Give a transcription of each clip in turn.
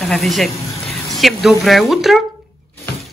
Давай, въезжай. Всем доброе утро.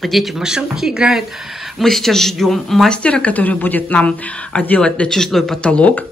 Дети в машинке играют. Мы сейчас ждем мастера, который будет нам делать натяжной потолок.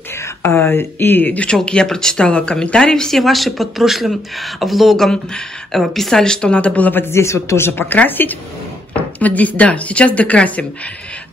А, и, девчонки, я прочитала комментарии все ваши под прошлым влогом. А, писали, что надо было вот здесь вот тоже покрасить. Вот здесь, да, сейчас докрасим.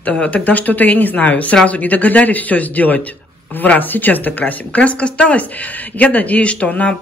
А, тогда что-то, я не знаю, сразу не догадались все сделать в раз. Сейчас докрасим. Краска осталась. Я надеюсь, что она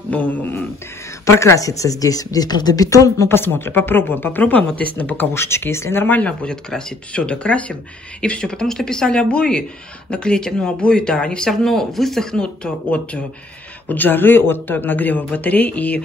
прокраситься здесь. Здесь, правда, бетон. Ну, посмотрим, попробуем. Попробуем вот здесь на боковушечке. Если нормально будет красить, все докрасим. И все. Потому что писали обои, наклейте, ну, обои, да, они все равно высохнут от, от жары, от нагрева батарей и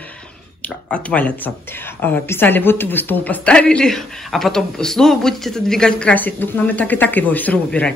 отвалятся. А, писали, вот вы стол поставили, а потом снова будете это двигать, красить. Ну, нам и так, и так его все равно убирать.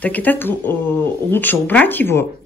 Так и так э, лучше убрать его,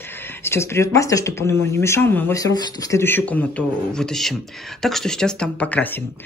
Сейчас придет мастер, чтобы он ему не мешал, мы его все равно в следующую комнату вытащим. Так что сейчас там покрасим.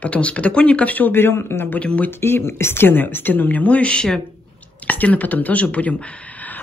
Потом с подоконника все уберем, будем мыть. И стены. Стены у меня моющие. Стены потом тоже будем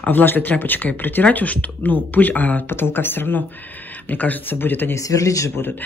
влажной тряпочкой протирать. Уж, ну, пыль, а потолка все равно, мне кажется, будет. Они сверлить же будут.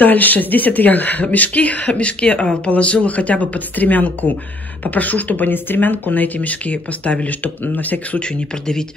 Дальше, здесь это я мешки, мешки а, положила хотя бы под стремянку. Попрошу, чтобы они стремянку на эти мешки поставили, чтобы на всякий случай не продавить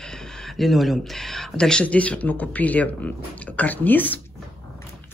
линолеум. Дальше здесь вот мы купили карниз.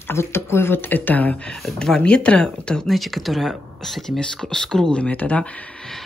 Вот такой вот, это 2 метра, это, знаете, которая с этими, с круглыми, это, да,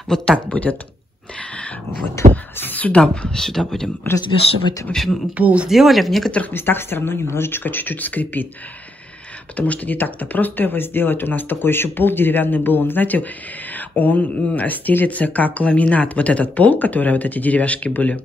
вот так будет. Вот, сюда, сюда будем развешивать. В общем, пол сделали, в некоторых местах все равно немножечко чуть-чуть скрипит. Потому что не так-то просто его сделать. У нас такой еще пол деревянный был. Он, знаете, он стелится как ламинат. Вот этот пол, который вот эти деревяшки были,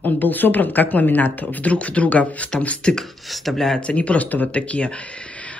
он был собран как ламинат. Вдруг в друга там стык вставляется. Не просто вот такие.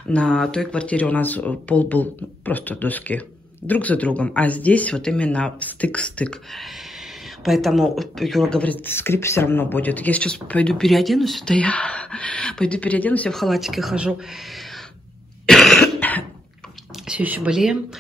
На той квартире у нас пол был просто доски друг за другом. А здесь вот именно стык-стык. Поэтому Юра говорит, скрип все равно будет. Я сейчас пойду переоденусь. Это я пойду переоденусь, я в халатике хожу. все еще болеем.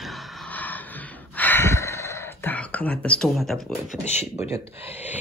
Так, ладно, стол надо вытащить будет.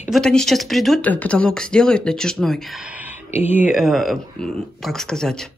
И вот они сейчас придут, э, потолок сделают натяжной. И, э, как сказать,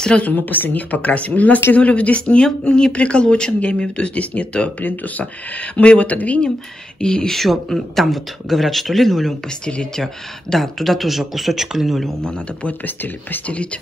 сразу мы после них покрасим. У нас линолеум здесь не, не приколочен, я имею в виду, здесь нет э, плинтуса. Мы его отодвинем. И еще там вот говорят, что линолеум постелить. Да, туда тоже кусочек линолеума надо будет постелить. постелить.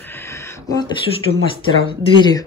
Ладно, все, ждем мастера. Двери.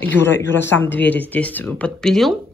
Юра, Юра сам двери здесь подпилил.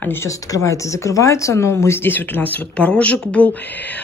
Они сейчас открываются, закрываются, но мы здесь вот у нас вот порожек был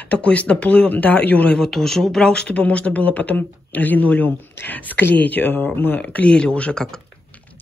такой с наплывом, да, Юра его тоже убрал, чтобы можно было потом линолеум склеить. Э, мы клеили уже как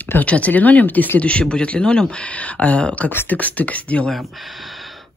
Получается линолеум, здесь следующий будет линолеум, э, как стык-стык сделаем.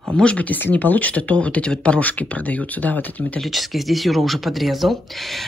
А может быть, если не получится, то вот эти вот порожки продаются, да, вот эти металлические. Здесь Юра уже подрезал.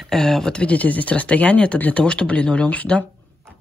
Э, вот видите, здесь расстояние, это для того, чтобы линолеум сюда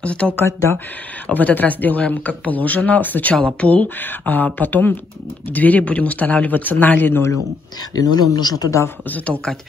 затолкать, да. В этот раз делаем как положено. Сначала пол, а потом двери будем устанавливаться на линолеум. Линолеум нужно туда затолкать.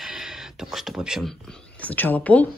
Так что, в общем, сначала пол,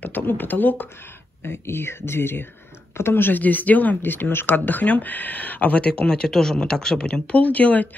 потом ну, потолок и двери Потом уже здесь сделаем, здесь немножко отдохнем. А в этой комнате тоже мы также будем пол делать.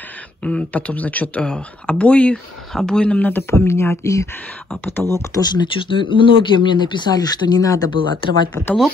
Потом, значит, э, обои. Обои нам надо поменять. И а, потолок тоже натяжной. Многие мне написали, что не надо было отрывать потолок.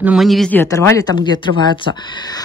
Но мы не везде оторвали, там, где отрываются.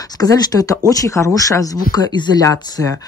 Сказали, что это очень хорошая звукоизоляция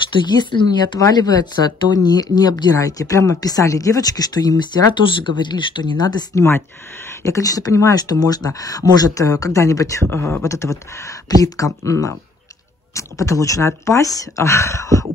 что если не отваливается, то не, не обдирайте. Прямо писали девочки, что и мастера тоже говорили, что не надо снимать. Я, конечно, понимаю, что можно, может э, когда-нибудь э, вот эта вот плитка потолочная отпасть, э,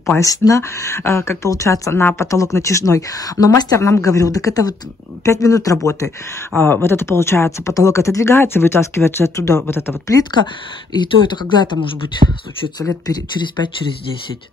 упасть на, э, как получается, на потолок натяжной. Но мастер нам говорил, так это вот 5 минут работы. Э, вот это получается, потолок отодвигается, вытаскивается оттуда вот эта вот плитка. И то это когда это может быть случится, лет через 5, через 10.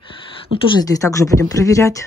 Ну, тоже здесь также будем проверять.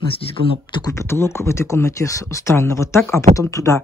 У нас здесь был такой потолок в этой комнате странно. Вот так, а потом туда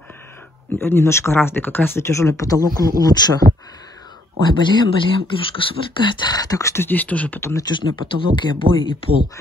немножко разный. Как раз тяжелый потолок лучше. Ой, болеем, болеем, Кирюшка швыркает. Так что здесь тоже потом натяжной потолок и обои, и пол.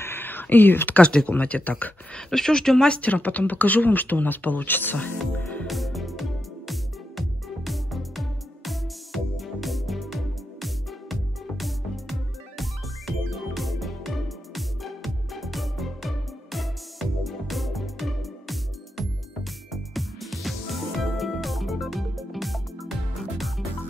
И в каждой комнате так. Ну все, ждем мастера, потом покажу вам, что у нас получится.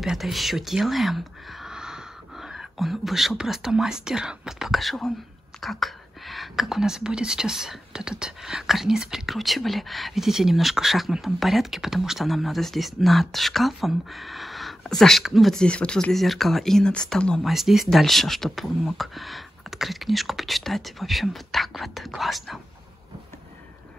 Ребята, еще делаем. Он вышел просто мастер. Вот покажу вам, как, как у нас будет сейчас. Вот этот карниз прикручивали. Видите, немножко в шахматном порядке, потому что нам надо здесь над шкафом, за, ну вот здесь вот возле зеркала и над столом, а здесь дальше, чтобы он мог открыть книжку, почитать. В общем, вот так вот. Классно.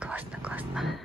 Классно, классно.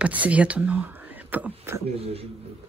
По цвету, но...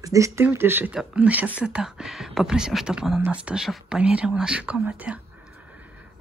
Здесь ты будешь это. Ну, сейчас это попросим, чтобы он у нас тоже померил в нашей комнате.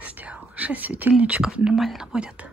Сделал. Шесть светильничков нормально будет.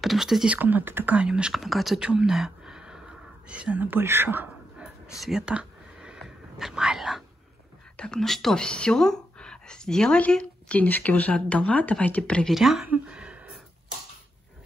Потому что здесь комната такая немножко, мне кажется, темная. Здесь, наверное, больше света. Нормально. Так, ну что, все. Сделали. Денежки уже отдала. Давайте проверяем.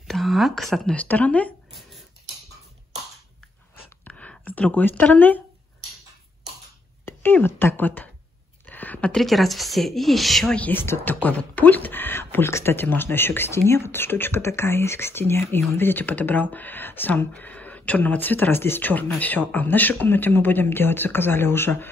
Так, с одной стороны с другой стороны. И вот так вот. Третий раз все. И еще есть вот такой вот пульт. Пульт, кстати, можно еще к стене. Вот штучка такая есть к стене. И он, видите, подобрал сам черного цвета, раз здесь черное все. А в нашей комнате мы будем делать, заказали уже.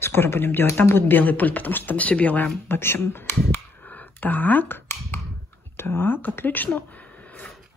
Скоро будем делать. Там будет белый пульт, потому что там все белое. В общем, так. Так, отлично.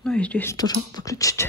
Ну и здесь тоже выключить.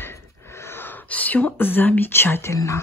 Все замечательно.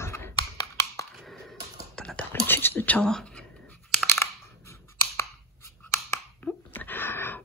Это надо включить сначала.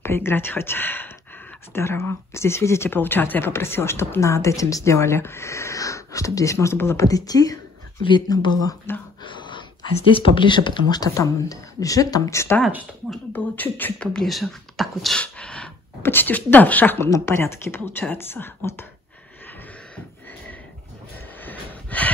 Поиграть хоть. Здорово. Здесь, видите, получается, я попросила, чтобы над этим сделали, чтобы здесь можно было подойти, видно было, да. А здесь поближе, потому что там лежит, там читают, что можно было чуть-чуть поближе. Так вот, почти, да, в шахматном порядке получается. Вот.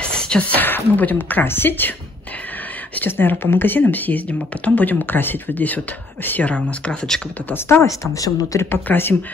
Сейчас мы будем красить. Сейчас, наверное, по магазинам съездим, а потом будем красить. Вот здесь вот серая у нас красочка вот эта осталась. Там все внутри покрасим.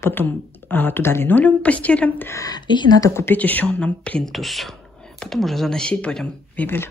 Потом а, туда линолеум постелим. И надо купить еще нам плинтус. Потом уже заносить будем мебель.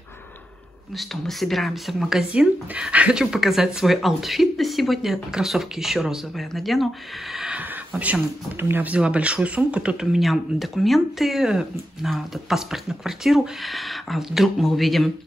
Ну что, мы собираемся в магазин. Хочу показать свой outfit на сегодня. Кроссовки еще розовые надену. В общем, вот у меня взяла большую сумку. Тут у меня документы на этот паспорт на квартиру. А вдруг мы увидим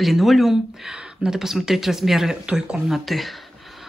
линолеум. Надо посмотреть размеры той комнаты.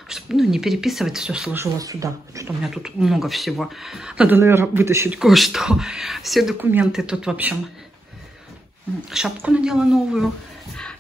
Чтобы ну, не переписывать, все сложила сюда. Что у меня тут много всего. Надо, наверное, вытащить кое-что. Все документы тут, в общем. Шапку надела новую.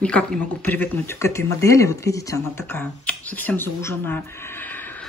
Никак не могу привыкнуть к этой модели. Вот видите, она такая совсем зауженная.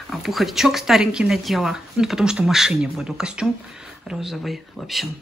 А пуховичок старенький надела. Ну, потому что в машине буду. Костюм розовый. В общем.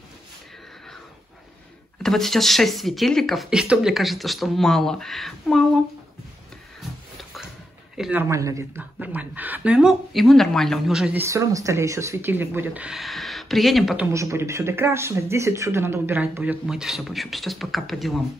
Это вот сейчас 6 светильников. И то мне кажется, что мало. Мало. Или нормально видно? Нормально. Но ему, ему нормально. У него уже здесь все равно на столе еще светильник будет. Приедем, потом уже будем сюда крашивать. Здесь отсюда надо убирать будет, мыть все. В общем, сейчас пока по делам.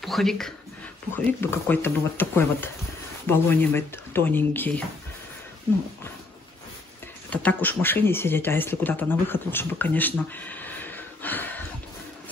Пуховик. Пуховик бы какой-то был вот такой вот баллоневый, тоненький. Ну, это так уж в машине сидеть, а если куда-то на выход, лучше бы, конечно,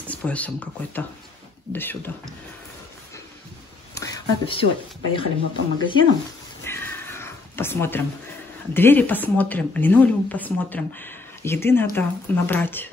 с поясом какой-то до сюда. Ладно, все, поехали мы по магазинам. Посмотрим. Двери посмотрим, линолеум посмотрим. Еды надо набрать.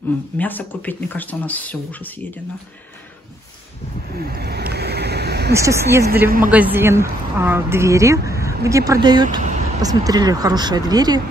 Мясо купить. Мне кажется, у нас все уже съедено. Мы сейчас ездили в магазин а, двери, где продают. Посмотрели хорошие двери,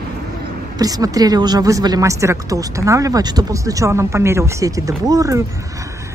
присмотрели уже, вызвали мастера, кто устанавливает, чтобы он сначала нам померил все эти доборы,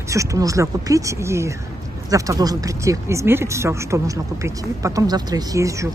все, что нужно купить, и завтра должен прийти измерить все, что нужно купить, и потом завтра я съезжу,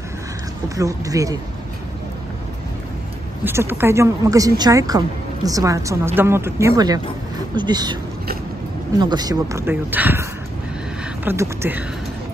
куплю двери. Ну, сейчас пока идем в магазин «Чайка», называется у нас, давно тут не были, ну, здесь много всего продают, продукты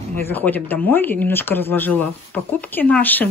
мы заходим домой, я немножко разложила покупки наши.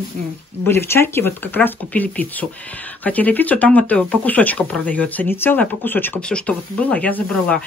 Были в чайке, вот как раз купили пиццу. Хотели пиццу, там вот э, по кусочкам продается, не целая, а по кусочкам. Все, что вот было, я забрала.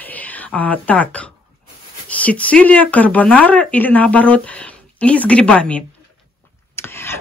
А, так, Сицилия, карбонара или наоборот, и с грибами.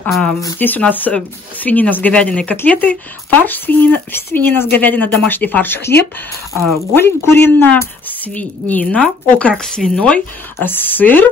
А, здесь у нас э, свинина с говядиной котлеты, фарш свинина, свинина с говядиной, домашний фарш, хлеб, а, голень куриная, свинина, окорок свиной, а, сыр,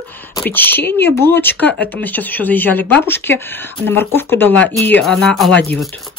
печенье, булочка. Это мы сейчас еще заезжали к бабушке. Она морковку дала, и она оладьи вот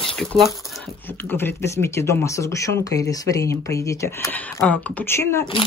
испекла. Вот, говорит, возьмите дома со сгущенкой или с вареньем поедите. Капучино и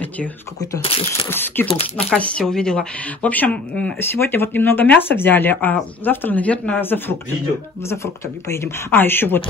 эти какой-то скидл на кассе увидела. В общем, сегодня вот немного мяса взяли, а завтра, наверное, за фруктами. Идем. За фруктами поедем. А, еще вот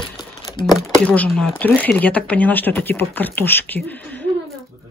пирожное трюфель. Я так поняла, что это типа картошки.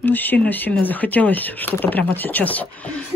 Ну, сильно-сильно захотелось что-то прямо сейчас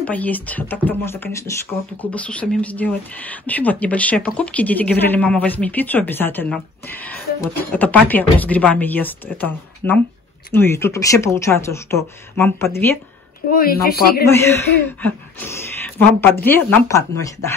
поесть. А так-то можно, конечно, шоколадную колбасу самим сделать. В общем, вот небольшие покупки. Дети говорили, мама, возьми пиццу обязательно. Вот, это папе с грибами ест. Это нам ну и тут вообще получается, что вам по две, Ой, нам по одной. Вам по две, нам по одной, да.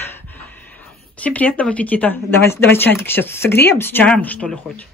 Всем приятного аппетита. Давай, давай чайник сейчас согреем с чаем, что ли, хоть.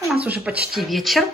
У нас уже почти вечер.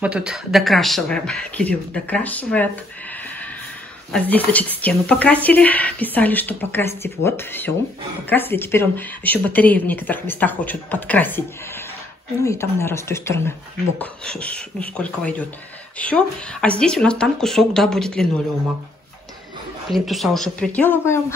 Мы тут докрашиваем. Кирилл докрашивает. А здесь, значит, стену покрасили. Писали, что покрасьте. Вот, все. Покрасили. Теперь он еще батареи в некоторых местах хочет подкрасить. Ну и там, наверное, с той стороны бок, ну сколько войдет. Все. А здесь у нас там кусок, да, будет линолеума. Плинтуса уже приделываем,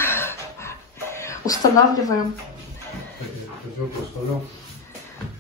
устанавливаем.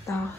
Да.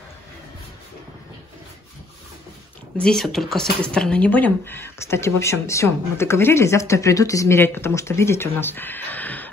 Здесь вот только с этой стороны не будем. Кстати, в общем, все, мы договорились. Завтра придут измерять, потому что, видите, у нас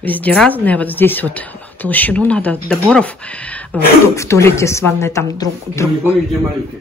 везде разные. Вот здесь вот толщину надо, доборов в, туалете с ванной там друг... друг... Я не помню, где маленькая.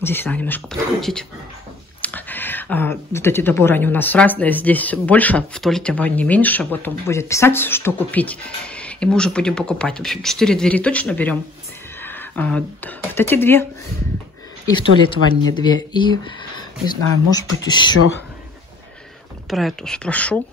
Здесь надо немножко подкрутить. А, вот эти доборы, они у нас разные. Здесь больше, в туалете ванне меньше. Вот он будет писать, что купить. И мы уже будем покупать. В общем, четыре двери точно берем. А, вот эти две. И в туалет в ванне две. И, не знаю, может быть, еще про эту спрошу.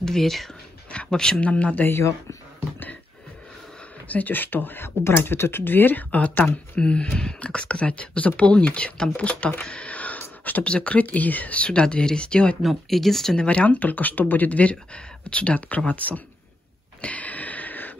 Дверь. В общем, нам надо ее, знаете что, убрать вот эту дверь, а, там, как сказать, заполнить, там пусто, чтобы закрыть и сюда двери сделать. Но единственный вариант только что будет дверь вот сюда открываться.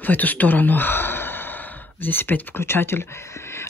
В эту сторону. Здесь опять включатель.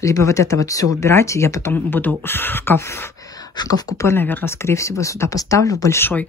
Либо вот это вот все убирать. Я потом буду шкаф шкаф-купе, наверное, скорее всего, сюда поставлю большой,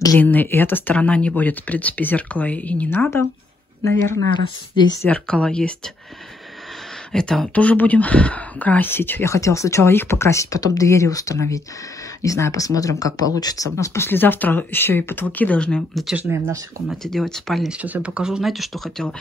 длинный. И эта сторона не будет, в принципе, зеркала и не надо, наверное, раз здесь зеркало есть. Это тоже будем красить. Я хотела сначала их покрасить, потом двери установить. Не знаю, посмотрим, как получится. У нас послезавтра еще и потолки должны натяжные в нашей комнате делать в спальне. Сейчас я покажу. Знаете, что хотела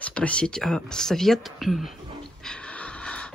спросить? Э, совет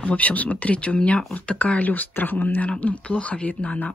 в общем, смотрите, у меня вот такая люстра, наверное, ну, плохо видно она.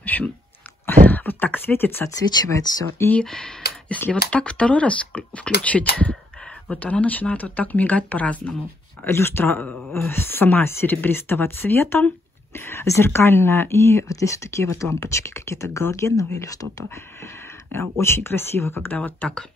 В общем, вот так светится, отсвечивает все. И если вот так второй раз включить, вот она начинает вот так мигать по-разному. Люстра э, сама серебристого цвета, зеркальная. И вот здесь вот такие вот лампочки какие-то галогеновые или что-то. Э, очень красиво, когда вот так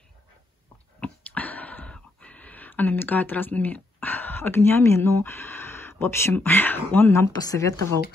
она мигает разными огнями, но, в общем, он нам посоветовал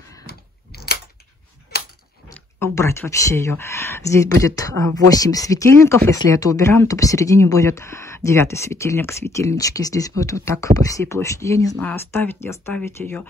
убрать вообще ее. Здесь будет 8 э, светильников. Если это убираем, то посередине будет девятый светильник. Светильнички здесь будут вот так по всей площади. Я не знаю, оставить, не оставить ее.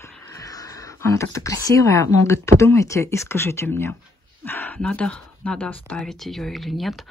Она так-то красивая. Но он говорит, подумайте и скажите мне, надо, надо оставить ее или нет.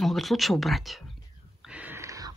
Он говорит, лучше убрать.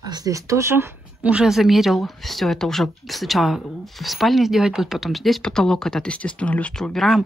А здесь тоже уже замерил. Все это уже сначала в спальне сделать будет, потом здесь потолок этот, естественно, люстру убираем.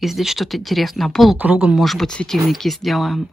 И здесь что-то интересное. Полукругом, может быть, светильники сделаем.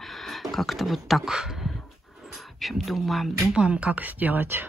Как-то вот так. В общем, думаем, думаем, как сделать.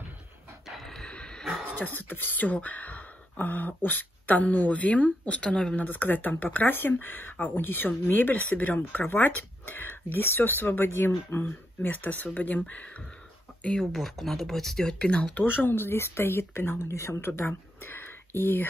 Сейчас это все а, установим. Установим, надо сказать, там покрасим. А, унесем мебель, соберем кровать. Здесь все освободим, место освободим. И уборку надо будет сделать. Пенал тоже он здесь стоит. Пенал унесем туда. И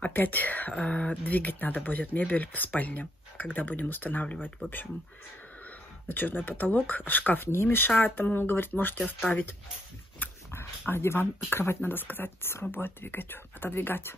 опять э, двигать надо будет мебель в спальне, когда будем устанавливать. В общем, натяжной потолок. Шкаф не мешает, там он говорит, можете оставить. А диван, кровать, надо сказать, все будет двигать, отодвигать.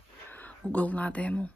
Угол надо ему.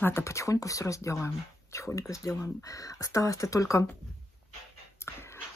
Ладно, потихоньку все сделаем. Тихонько сделаем. Осталось-то только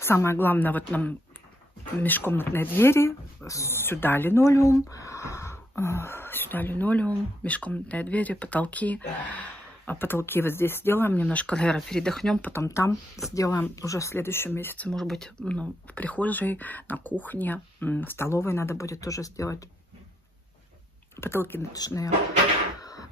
Самое главное, вот нам межкомнатные двери, сюда линолеум, э, сюда линолеум, межкомнатные двери, потолки. А потолки вот здесь сделаем немножко, наверное, передохнем, потом там сделаем уже в следующем месяце, может быть, ну, в прихожей, на кухне, в столовой надо будет тоже сделать потолки натяжные.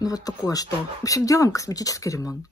Ну, вот такое, что... В общем, делаем косметический ремонт.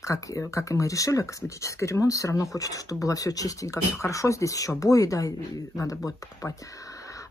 Как, э, как и мы решили, косметический ремонт. Все равно хочется, чтобы было все чистенько, все хорошо. Здесь еще обои, да, и надо будет покупать.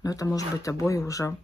Но это может быть обои уже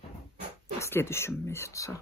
в следующем месяце.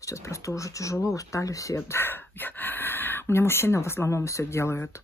Сейчас просто уже тяжело, устали все. У меня мужчины в основном все делают.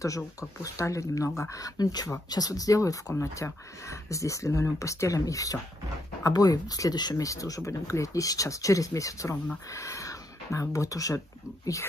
Тоже как бы устали немного. Ну ничего, сейчас вот сделают в комнате здесь линолеум постелем и все. Обои в следующем месяце уже будем клеить. Не сейчас, через месяц ровно. А, будет уже,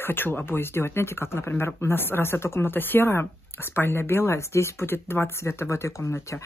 хочу обои сделать. Знаете, как, например, у нас, раз эта комната серая, спальня белая, здесь будет два цвета в этой комнате.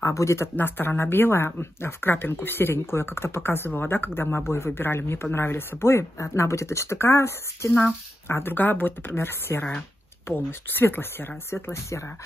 А будет одна сторона белая, в крапинку, в серенькую. Я как-то показывала, да, когда мы обои выбирали. Мне понравились обои. Одна будет точно такая стена, а другая будет, например, серая полностью. Светло-серая, светло-серая.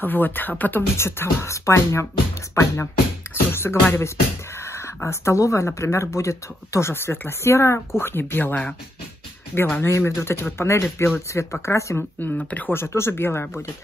Вот. А потом, значит, спальня, спальня, все, заговариваюсь. А столовая, например, будет тоже светло-серая, кухня белая белая. Но я имею в виду вот эти вот панели в белый цвет покрасим. Прихожая тоже белая будет.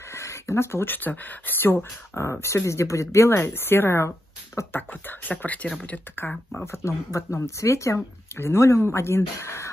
И у нас получится все, э, все везде будет белое, серое. Вот так вот. Вся квартира будет такая в одном, в одном цвете. Линолеум один,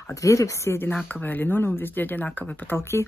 а двери все одинаковые, линолеум везде одинаковые, потолки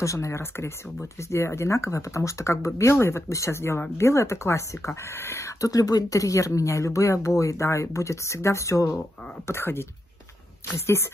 тоже, наверное, скорее всего, будет везде одинаковые, потому что как бы белые, вот сейчас делаем, белые это классика. Тут любой интерьер меня, любые обои, да, будет всегда все э, подходить. Здесь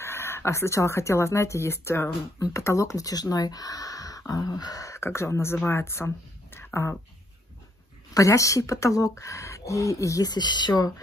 а сначала хотела, знаете, есть э, потолок натяжной, а, как же он называется, а, парящий потолок. И, и есть еще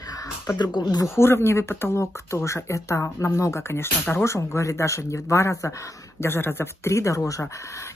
по-другому двухуровневый потолок тоже. Это намного, конечно, дороже. Он говорит, даже не в два раза, даже раза в три дороже,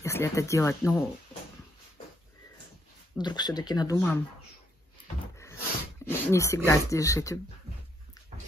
если это делать. Ну, вдруг все-таки надумаем. Не всегда здесь жить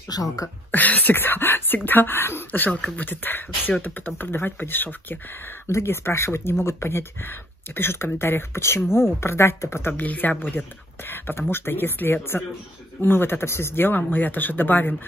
жалко. Всегда, всегда жалко будет все это потом продавать по дешевке. Многие спрашивают, не могут понять, пишут в комментариях, почему продать-то потом нельзя будет. Потому что если мы вот это все сделаем, мы это же добавим,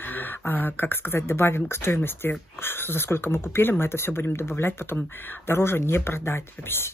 а, как сказать, добавим к стоимости, за сколько мы купили, мы это все будем добавлять, потом дороже не продать.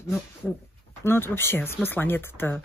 Ну, ну вообще смысла нет это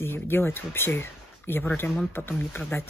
делать вообще евроремонт потом не продать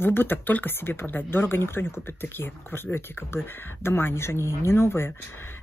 в убыток только себе продать. Дорого никто не купит такие эти как бы дома, они же не, не новые,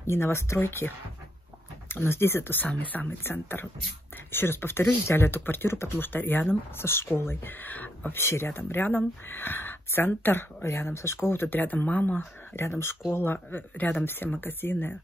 не новостройки. Но здесь это самый-самый центр. Еще раз повторюсь, взяли эту квартиру, потому что рядом со школой. Вообще рядом, рядом центр, рядом со школой. Тут рядом мама, рядом школа, э, рядом все магазины.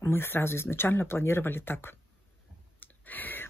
Мы сразу изначально планировали так.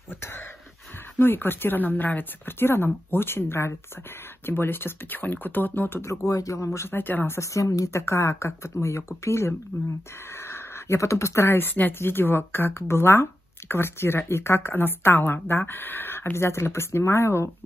Вот ну и квартира нам нравится. Квартира нам очень нравится. Тем более сейчас потихоньку то одно, то другое делаем. Уже, знаете, она совсем не такая, как вот мы ее купили. Я потом постараюсь снять видео, как была квартира и как она стала, да. Обязательно поснимаю,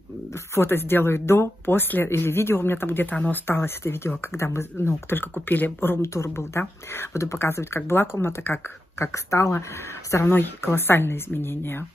фото сделаю до, после, или видео у меня там где-то оно осталось, это видео, когда мы, ну, только купили, рум-тур был, да. Буду показывать, как была комната, как, как стала. Все равно колоссальные изменения.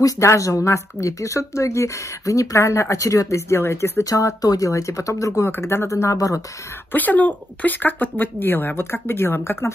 Пусть даже у нас, мне пишут многие, вы неправильно очередность делаете. Сначала то делаете, потом другое, когда надо наоборот. Пусть оно, пусть как вот, вот делаем, вот как мы делаем, как нам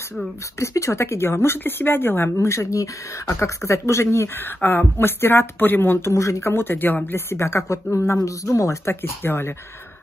приспичило, так и делаем. Мы же для себя делаем, мы же не, а, как сказать, мы же не а, мастера по ремонту, мы же не кому-то делаем для себя. Как вот нам вздумалось, так и сделали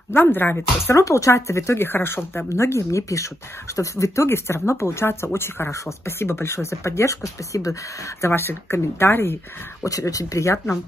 вам нравится. Все равно получается в итоге хорошо. Да, многие мне пишут, что в итоге все равно получается очень хорошо. Спасибо большое за поддержку, спасибо за ваши комментарии. Очень-очень приятно.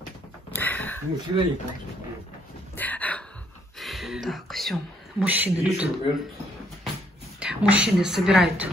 Так, все. Мужчины тут. Мужчины собирают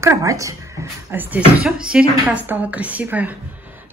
кровать. А здесь все серенькая стала, красивая.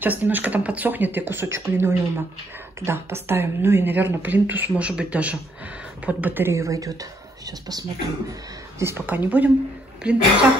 Сейчас немножко там подсохнет и кусочек линолеума туда поставим. Ну и, наверное, плинтус, может быть, даже под батарею войдет. Сейчас посмотрим. Здесь пока не будем. Плинтуса.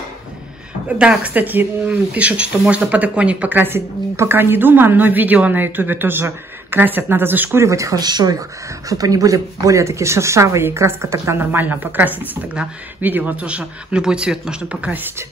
Да, кстати, пишут, что можно подоконник покрасить. Пока не думаем, но видео на ютубе тоже красят. Надо зашкуривать хорошо их, чтобы они были более такие шершавые. И краска тогда нормально покрасится. Тогда видео тоже в любой цвет можно покрасить.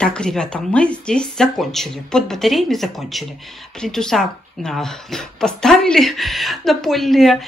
Итак, ребята, мы здесь закончили. Под батареями закончили. Плинтуса а, поставили напольные.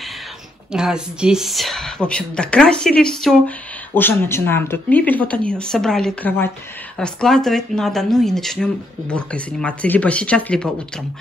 А здесь, в общем, докрасили все. Уже начинаем тут мебель, вот они собрали кровать, раскладывать надо. Ну и начнем уборкой заниматься. Либо сейчас, либо утром.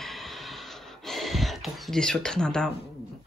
Здесь вот надо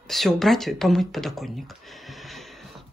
все убрать и помыть подоконник.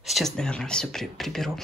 Сейчас, наверное, все при, приберу.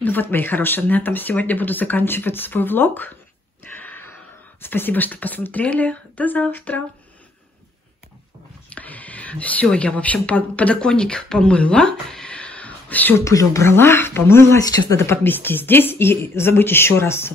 Ну вот, мои хорошие, на этом сегодня буду заканчивать свой влог. Спасибо, что посмотрели. До завтра. Все, я, в общем, подоконник помыла. Все пыль убрала, помыла. Сейчас надо подмести здесь и забыть еще раз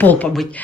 пол помыть.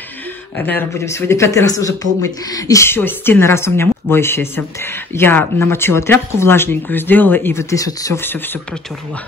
Наверное, будем сегодня пятый раз уже пол мыть. Еще стены, раз у меня моющиеся. Я намочила тряпку влажненькую, сделала и вот здесь вот все-все-все протерла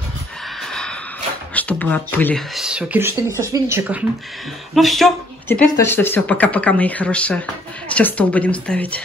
чтобы от пыли. Все, Кирюш, ты несешь венчик? Ну все, теперь точно все. Пока-пока, мои хорошие. Сейчас стол будем ставить.